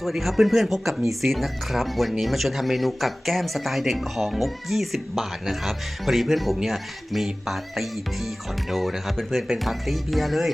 สวัสดีครับเพื่อนๆพบกับมีซีดนะครับ วันนี้มาชวนทำเมนูกับแก้มสไตล์เด็กของงบ 20 บาทนะครับ พอดีเพื่อนผมเนี่ยมีปาร์ตี้ที่คอนโดนะครับ เพื่อนๆเป็นปาร์ตี้เบียร์เลย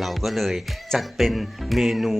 เราก็เลยจัดเป็นเมนู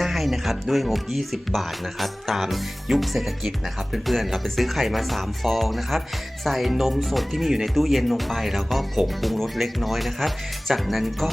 ง่ายๆนะครับด้วยงบ 20 บาทนะครับ ตามยุคเศรษฐกิจนะครับ เพื่อนๆเราไปซื้อไข่มา 3 ฟองนะครับ ใส่นมสดที่มีอยู่ในตู้เย็นลงไป แล้วก็ผงปรุงรสเล็กน้อยนะครับ จากนั้นก็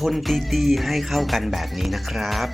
คนๆตีๆให้เข้ากันแบบนี้นะครับ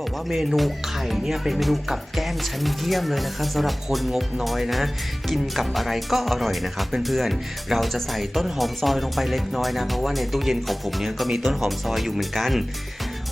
บอกว่าเมนูไข่เนี่ยเป็นเมนูกับแก้มชั้นเยี่ยมเลยนะครับสำหรับคนงบน้อยนะ กินกับอะไรก็อร่อยนะครับเพื่อนๆเราจะใส่ต้นหอมซอยลงไปเล็กน้อยนะเพราะว่าในตู้เย็นของผมเนี่ยก็มีต้นหอมซอยอยู่เหมือนกัน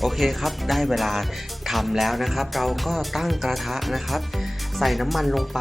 โอเคครับ ได้เวลาทำแล้วนะครับ เราก็ตั้งกระทะนะครับ ใส่น้ำมันลงไป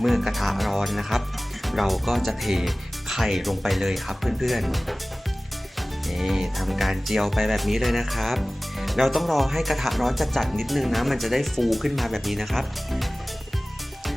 เมื่อกระทะร้อนนะครับ เราก็จะเทไข่ลงไปเลยครับเพื่อนๆ นี่ทำการเจียวไปแบบนี้เลยนะครับ เราต้องรอให้กระทะร้อนจัดๆนิดนึงนะ มันจะได้ฟูขึ้นมาแบบนี้นะครับ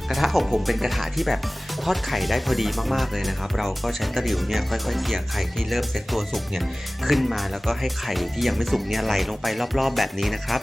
กระทะของผมเป็นกระทะที่แบบทอดไข่ได้พอดีมากๆเลยนะครับ เราก็ใช้ตะหลิวเนี่ยค่อยๆเขี่ยไข่ที่เริ่มเซ็ตตัวสุกเนี่ยขึ้นมาแล้วก็ให้ไข่ที่ยังไม่สุกเนี่ยไหลลงไปรอบๆแบบนี้นะครับ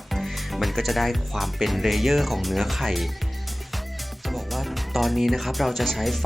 มันก็จะได้ความเป็นเลเยอร์ของเนื้อไข่ ตอนนี้นะครับเราจะใช้ไฟ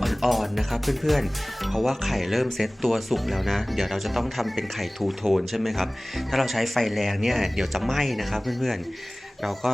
อ่อนๆนะครับเพื่อนๆ เพราะว่าไข่เริ่มเซตตัวสุกแล้วนะ เดี๋ยวเราจะต้องทำเป็นไข่ทูโทนใช่ไหมครับ ถ้าเราใช้ไฟแรงเนี่ยเดี๋ยวจะไหม้นะครับเพื่อนๆเราก็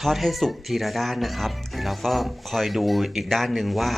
ทอดให้สุกทีละด้านนะครับ แล้วก็คอยดูอีกด้านหนึ่งว่า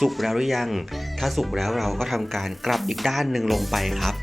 สุกแล้วหรือยัง ถ้าสุกแล้วเราก็ทำการกลับอีกด้านหนึ่งลงไปครับ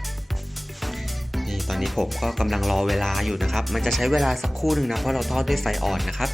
นี่ตอนนี้ผมก็กำลังรอเวลาอยู่นะครับ มันจะใช้เวลาสักครู่หนึ่งนะ เพราะเราทอดด้วยไฟอ่อนนะครับ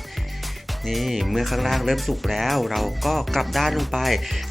นี่เมื่อข้างล่างเริ่มสุกแล้วเราก็กลับด้านลงไป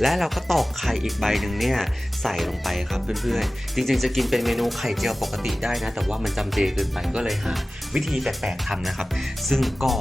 และเราก็ตอกไข่อีกใบหนึ่งเนี่ยใส่ลงไปครับเพื่อนๆ จริงๆจะกินเป็นเมนูไข่เจียวปกติได้นะ แต่ว่ามันจำเจเกินไปก็เลยหาวิธีแปลกๆทำนะครับ ซึ่งก็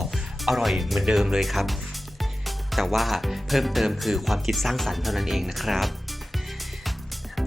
อร่อยเหมือนเดิมเลยครับ แต่ว่าเพิ่มเติมคือความคิดสร้างสรรค์เท่านั้นเองนะครับ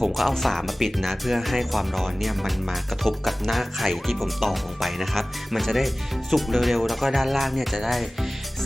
ผมก็เอาฝามาปิดนะ เพื่อให้ความร้อนเนี่ยมันมากระทบกับหน้าไข่ที่ผมตอกลงไปนะครับ มันจะได้สุกเร็วๆ แล้วก็ด้านล่างเนี่ยจะได้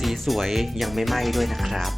สีสวยยังไม่ไหม้ด้วยนะครับ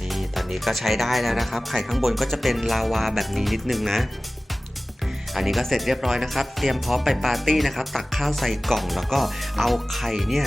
นี่ตอนนี้ก็ใช้ได้แล้วนะครับ ไข่ข้างบนก็จะเป็นลาวาแบบนี้นิดนึงนะ อันนี้ก็เสร็จเรียบร้อยนะครับ เตรียมพร้อมไปปาร์ตี้นะครับ ตักข้าวใส่กล่อง แล้วก็เอาไข่เนี่ย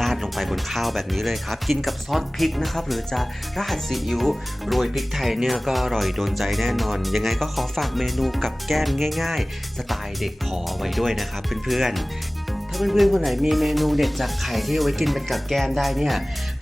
ราดลงไปบนข้าวแบบนี้เลยครับ กินกับซอสพริกนะครับ หรือจะราดซีอิ๊วโรยพริกไทยเนี่ยก็อร่อยโดนใจแน่นอน ยังไงก็ขอฝากเมนูกับแก้มง่าย ๆ สไตล์เด็กพอไว้ด้วยนะครับเพื่อนๆ ถ้าเพื่อนๆคนไหนมีเมนูเด็ดจากไข่ที่เอาไว้กินเป็นกับแก้มได้เนี่ย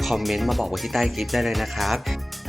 คอมเมนต์มาบอกไว้ที่ใต้คลิปได้เลยนะครับ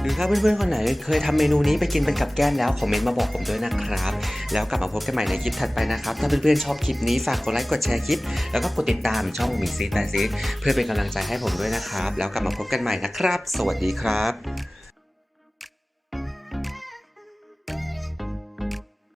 หรือถ้าเพื่อนๆคนไหนเคยทำเมนูนี้ไปกินเป็นกับแก้มแล้วคอมเมนต์มาบอกผมด้วยนะครับ แล้วกลับมาพบกันใหม่ในคลิปถัดไปนะครับ ถ้าเพื่อนๆชอบคลิปนี้ฝากกดไลค์กดแชร์คลิป แล้วก็กดติดตามช่องมีซีแต่ซีเพื่อเป็นกำลังใจให้ผมด้วยนะครับ แล้วกลับมาพบกันใหม่นะครับ สวัสดีครับ